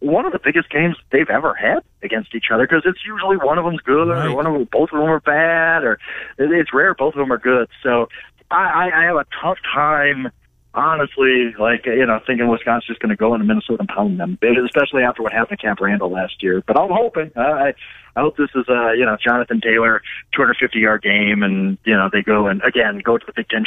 one of the biggest games they've ever had against each other because it's usually one of them's good right. or one of them, both of them are bad or it's rare both of them are good. So I, I have a tough time honestly, like you know, thinking Wisconsin's going to go into Minnesota and pound them, especially after what happened to Camp Randall last year. But I'm hoping. Uh, I I hope this is a you know Jonathan Taylor 250 yard game, and you know they go and again go to the Big Ten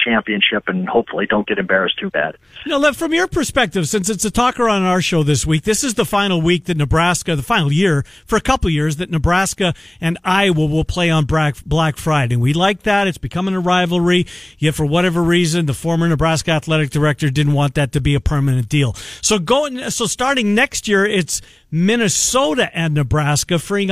championship, and hopefully don't get embarrassed too bad. Know, Lev, from your perspective, since it's a talker on our show this week, this is the final week that Nebraska, the final year for a couple years that Nebraska and Iowa will play on Black Friday. We like that; it's becoming a rivalry. Yet, for whatever reason, the former Nebraska athletic director didn't want that to be a permanent deal. So going, so starting next year, it's Minnesota and Nebraska, freeing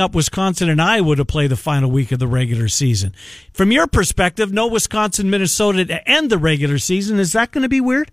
up Wisconsin and Iowa to play the final week of the regular season. From your perspective, no Wisconsin, Minnesota to end the regular season. Is that going to be weird?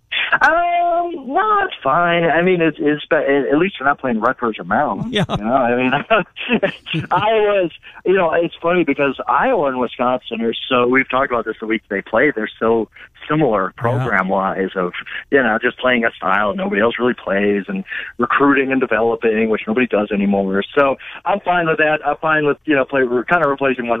Um, no, it's fine. I mean, it's, it's at least you're not playing Rutgers or Maryland. Yeah. You know, I mean, Iowa's. You know, it's funny because Iowa and Wisconsin are so. We've talked about this the week they play. They're so similar program wise of you know just playing a style nobody else really plays and recruiting and developing which nobody does anymore. So i'm fine with that. I'm fine with you know play we're kind of replacing one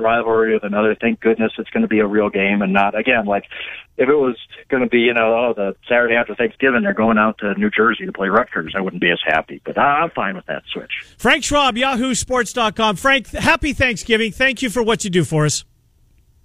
rivalry with another. Thank goodness it's going to be a real game and not again like if it was going to be you know oh the saturday after thanksgiving they're going out to new jersey to play rutgers i wouldn't be as happy. But i'm fine with that switch. Frank schwab yahoosports.com frank happy thanksgiving. Thank you for what you do for us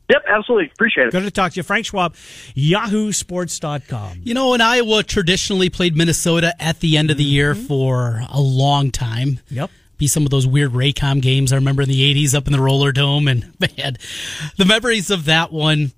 Yep, absolutely. Appreciate it. Good to talk to you. Frank Schwab, yahoosports.com. You know, in Iowa traditionally played Minnesota at the end of the year mm-hmm. for a long time. Yep. Be some of those weird Raycom games I remember in the 80s up in the roller dome. And man, the memories of that one.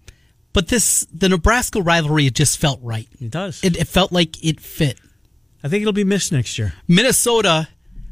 But this, the Nebraska rivalry, it just felt right. It does. It, it felt like it fit. I think it'll be missed next year. Minnesota,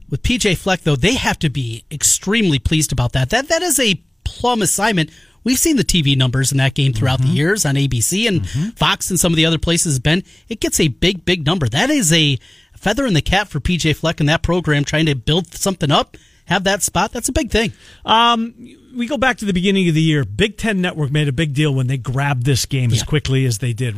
with PJ Fleck, though, they have to be extremely pleased about that. That That is a plum assignment We've seen the TV numbers in that game throughout mm-hmm. the years on ABC and mm-hmm. Fox and some of the other places. Ben, it gets a big, big number. That is a feather in the cap for PJ Fleck and that program trying to build something up. Have that spot. That's a big thing. Um, we go back to the beginning of the year. Big Ten Network made a big deal when they grabbed this game yeah. as quickly as they did,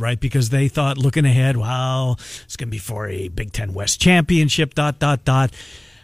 right? Because they thought, looking ahead, wow, it's going to be for a Big Ten West championship. Dot dot dot.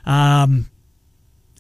Um,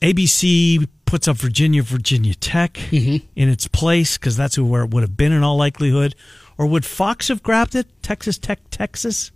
ABC puts up Virginia, Virginia Tech mm-hmm. in its place because that's where it would have been in all likelihood. Or would Fox have grabbed it? Texas Tech, Texas?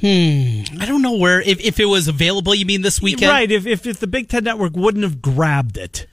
Hmm. I don't know where. If, if it was available, you mean this weekend? Right. If, if, if the Big Ten Network wouldn't have grabbed it.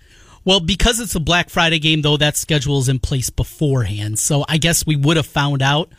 Well, because it's a Black Friday game, though, that schedule is in place beforehand. So I guess we would have found out.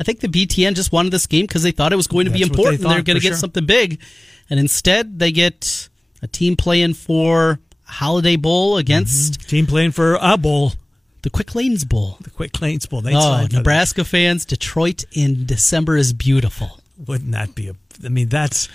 I think the BTN just wanted this game because they thought it was going to That's be important. They are going to get sure. something big. And instead, they get a team playing for Holiday Bowl against mm-hmm. team playing for a bowl. The Quick Lanes Bowl. The Quick Lanes Bowl. They oh, Nebraska fans, Detroit in December is beautiful. Wouldn't that be a? I mean, that's.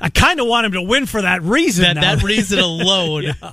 I kind of want him to win for that reason. That, that reason alone. yeah.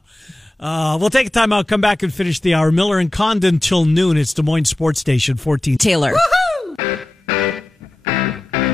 Uh, we'll take a time out, come back and finish the hour. Miller and Condon till noon. It's Des Moines Sports Station 14. Taylor.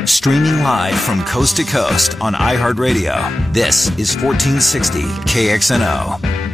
Streaming live from coast to coast on iHeartRadio. This is 1460 KXNO.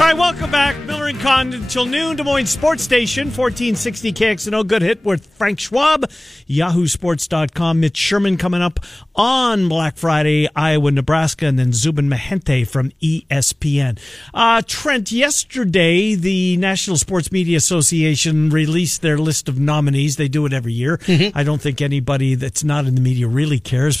Right, welcome back. Miller and Condon until noon. Des Moines Sports Station, 1460 KXNO. Good hit with Frank Schwab, yahoosports.com. Mitch Sherman coming up on Black Friday, Iowa, Nebraska, and then Zubin Mehenti from ESPN. Uh, Trent, yesterday, the National Sports Media Association released their list of nominees. They do it every year. Mm-hmm. I don't think anybody that's not in the media really cares,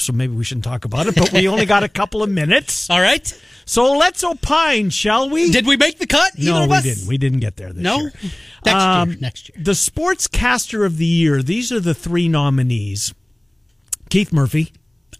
so maybe we shouldn't talk about it, but we only got a couple of minutes. All right. So let's opine, shall we? Did we make the cut? No, of we us? didn't. We didn't get there this No? year. Next Um, year. Next year. The Sportscaster of the Year. These are the three nominees: Keith Murphy,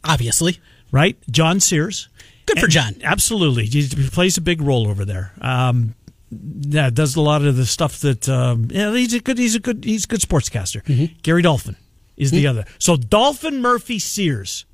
Obviously. right? John Sears. Good for And- John. Absolutely, he plays a big role over there. Um, yeah, does a lot of the stuff that. Um, yeah, he's a good. He's a good. He's a good sportscaster. Mm-hmm. Gary Dolphin is the other. So Dolphin, Murphy, Sears.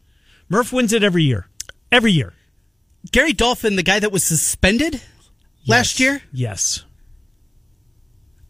Murph wins it every year. Every year. Gary Dolphin, the guy that was suspended last year. Yes.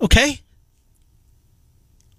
Okay.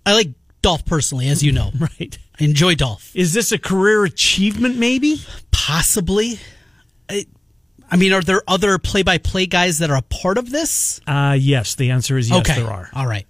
I like Dolph personally, as you know. Right. I enjoy Dolph. Is this a career achievement? Maybe. Possibly. I, I mean, are there other play-by-play guys that are a part of this? Uh, yes. The answer is yes. okay. There are. All right.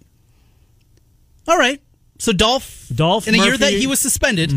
All right. So Dolph, Dolph, in a year that he was suspended,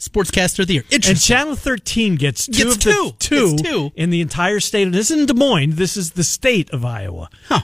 Sportscaster of the Year. And Channel 13 gets two Gets of the two. two, in the entire state. And This isn't Des Moines. This is the state of Iowa. huh.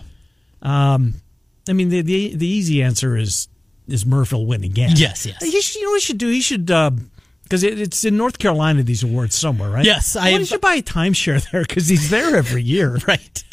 I mean, the the, the easy answer is is Murph will win again. Yes, yes. He should, you know what he should do? He should because it, it's in North Carolina. These awards somewhere, right? Yes, Why don't you buy a timeshare there? Because he's there every year. Right.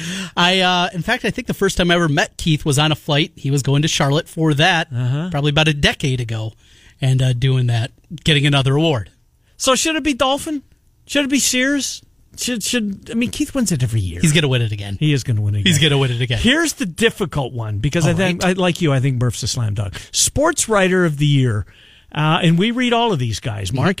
I, uh, in fact, I think the first time I ever met Keith was on a flight. He was going to Charlotte for that, Uh-huh. probably about a decade ago, and uh, doing that, getting another award. So should it be Dolphin? Should it be Sears? Should should I mean Keith wins it every year. He's going to win it again. he is going to win it. Again. He's going to win it again. Here's the difficult one because I think, right. I, like you, I think Murph's a slam dunk. Sports writer of the year. Uh, and we read all of these guys. Mark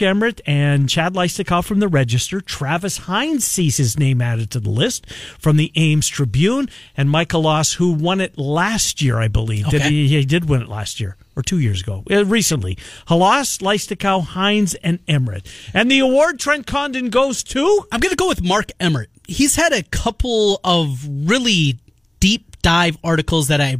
Emmert and Chad Leistikow from the Register. Travis Hines sees his name added to the list from the Ames Tribune. And Mike Hlas, who won it last year, I believe. Did Okay. he, he did win it last year or two years ago, uh, recently. Hlas, Leistikow, Hines, and Emmert. And the award, Trent Condon, goes to. I'm going to go with Mark Emmert. He's had a couple of really deep dive articles that I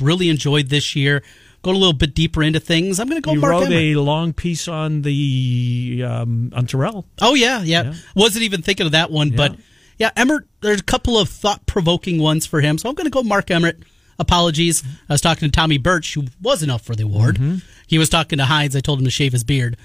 really enjoyed this year. Going a little bit deeper into things. I'm going to go He Mark wrote Emmert. a long piece on the um, on Terrell. Oh yeah, yeah, Yeah. Wasn't even thinking of that one, but yeah, Emmert. There's a couple of thought provoking ones for him, so I'm going to go Mark Emmert. Apologies. I was talking to Tommy Birch, who wasn't up for the award. Mm-hmm. He was talking to Hines. I told him to shave his beard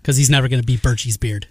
because he's never going to beat Birchie's beard.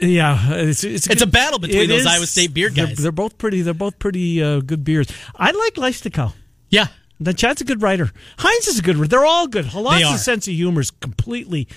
Yeah, it's it's, It's a battle between those Iowa State beard They're- guys. They're, both pretty. They're both pretty uh, good beards. I like Leistikow. Yeah, The Chad's a good writer. Hines is a good. writer. They're all good. Hlas's sense of humor is completely.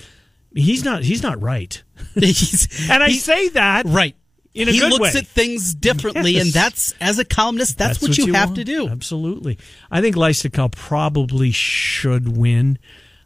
He's not. He's not right. he's, And I say that right. in a he looks way. at things differently, Yes. and that's as a columnist, that's, what, you, have want. to do. Absolutely. I think Leistikow probably should win.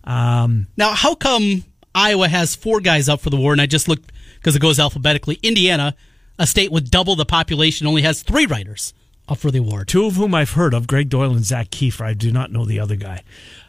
Um, Now, how come Iowa has four guys up for the award? And I just looked because it goes alphabetically. Indiana, a state with double the population, only has three writers up for the award. two of whom I've heard of, Gregg Doyel and Zak Keefer. I do not know the other guy.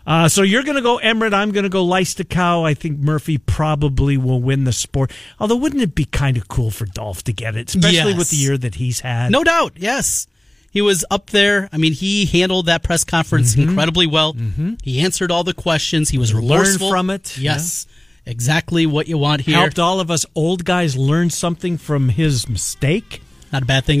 Uh, so you're going to go Emmerich. I'm going to go Leistikow. I think Murphy probably will win the sport. Although, wouldn't it be kind of cool for Dolph to get it, especially Yes. with the year that he's had? No doubt, yes. He was up there. I mean, he handled that press conference incredibly well. He answered all the questions. He was Learned remorseful. from it, Yes, exactly what you want here. helped all of us old guys learn something from his mistake. Not a bad thing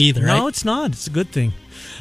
either, right? No, right? it's not. It's a good thing.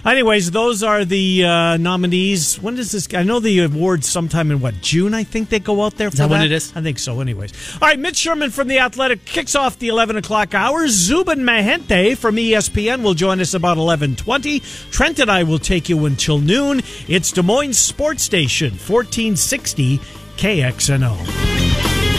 Anyways, those are the uh, nominees. When does this? I know the awards sometime in what June. I think they go out there. For that when it is? I think so. Anyways, all right. Mitch Sherman from the Athletic kicks off the eleven o'clock hour. Zubin Mehenti from ESPN will join us about eleven twenty. Trent and I will take you until noon. It's Des Moines Sports Station, fourteen sixty KXNO.